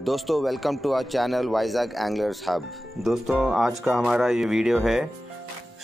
दोस्तों welcome to our channel Vizag anglers hub दोस्तों, आज का हमारा ये वीडियो है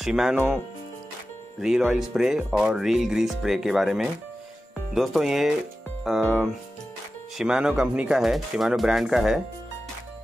शिमानो रील ऑयल स्प्रे और रील ग्रीस स्प्रे के बारे में। दोस्तों, ये शिमानो कंपनी का है शिमानो ब्रांड का है।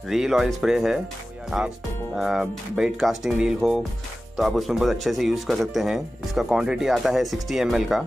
रील ऑयल स्प्रे है। आप बेट कास्टिंग रील हो तो आप उसमें बहुत अच्छे से यूज़ कर सकते हैं। इसका क्वांटिटी आता है 60 एम का।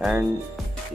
एंड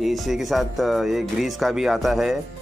इसी के साथ ये ग्रीस का भी आता है।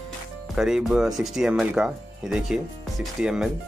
करीब 60 एम का ये देखिए 60 एम एल।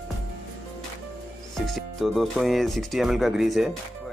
तो दोस्तों ये 60 एम का ग्रीस है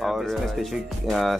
और इसमें स्पेसिफिक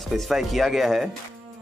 स्पेसिफाई किया गया है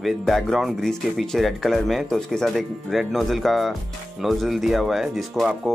विद बैकग्राउंड ग्रीस के पीछे रेड कलर में। तो उसके साथ एक रेड नोजल का नोजल दिया हुआ है जिसको आपको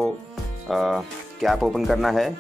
कैप ओपन करना है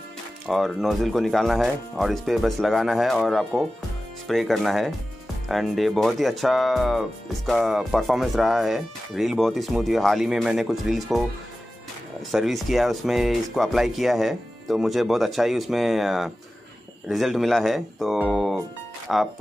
और नोजल को निकालना है और इस पर बस लगाना है और आपको स्प्रे करना है। एंड ये बहुत ही अच्छा इसका परफॉर्मेंस रहा है। रील बहुत ही स्मूथ है हाल ही में मैंने कुछ रील्स को सर्विस किया, उसमें इसको अप्लाई किया है तो मुझे बहुत अच्छा ही उसमें रिज़ल्ट मिला है। तो आप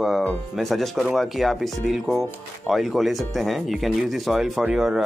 मैं सजेस्ट करूँगा कि आप इस रील को ऑयल को ले सकते हैं। You can use this oil for your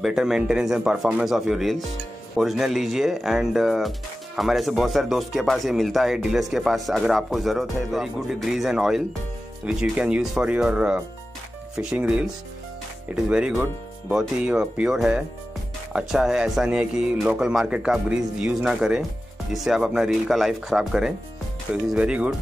better maintenance and performance of your reels original लीजिए एंड हमारे ऐसे बहुत सारे दोस्त के पास ये मिलता है डीलर्स के पास अगर आपको ज़रूरत है very good grease and oil which you can use for your fishing reels it is very good बहुत ही प्योर है। अच्छा है ऐसा नहीं है कि लोकल मार्केट का आप ग्रीस यूज़ ना करें जिससे आप अपना रील का लाइफ ख़राब करें। तो इट इज़ वेरी गुड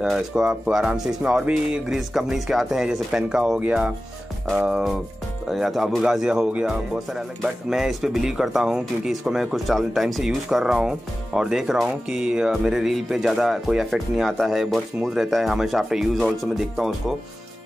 इसको आप आराम से इसमें और भी ग्रीस कंपनीज़ के आते हैं जैसे पेनका हो गया uh, या तो अबू गाजिया हो गया बहुत सारे अलग बट मैं इस पर बिलीव करता हूँ क्योंकि इसको मैं कुछ टाइम से यूज़ कर रहा हूँ और देख रहा हूँ कि uh, मेरे रील पे ज़्यादा कोई इफ़ेक्ट नहीं आता है बहुत स्मूथ रहता है हमेशा आफ्टर यूज़ ऑल्सो मैं देखता हूँ उसको।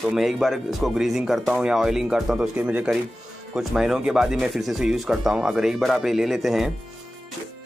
तो मैं एक बार इसको ग्रीजिंग करता हूँ या ऑयलिंग करता हूँ तो उसके मुझे करीब कुछ महीनों के बाद ही मैं फिर से इसे यूज़ करता हूँ। अगर एक बार आप ये ले लेते हैं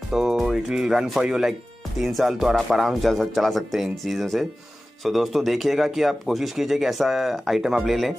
तो it will run for you like तीन साल तो आप आराम से चला सकते हैं इन चीज़ों से। सो so, दोस्तों देखिएगा कि आप कोशिश कीजिए कि ऐसा आइटम आप ले लें।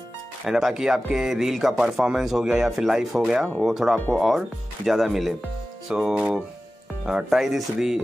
एंड ताकि आपके रील का परफॉर्मेंस हो गया या फिर लाइफ हो गया वो थोड़ा आपको और ज़्यादा मिले। So try this re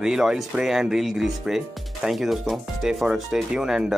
reel oil spray and reel grease spray thank you दोस्तों। Stay for stay tune and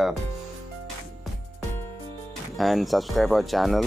and subscribe our channel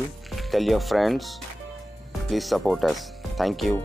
tell your friends please support us. Thank you